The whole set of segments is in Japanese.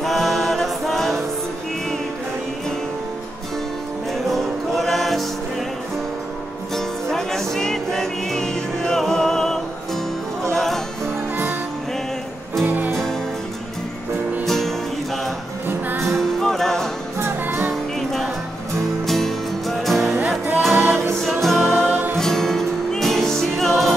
Sakara.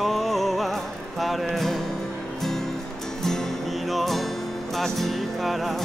今日は晴れ。君の町から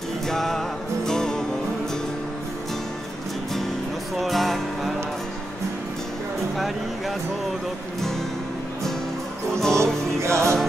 日が昇る。君の空から光が届く。この日が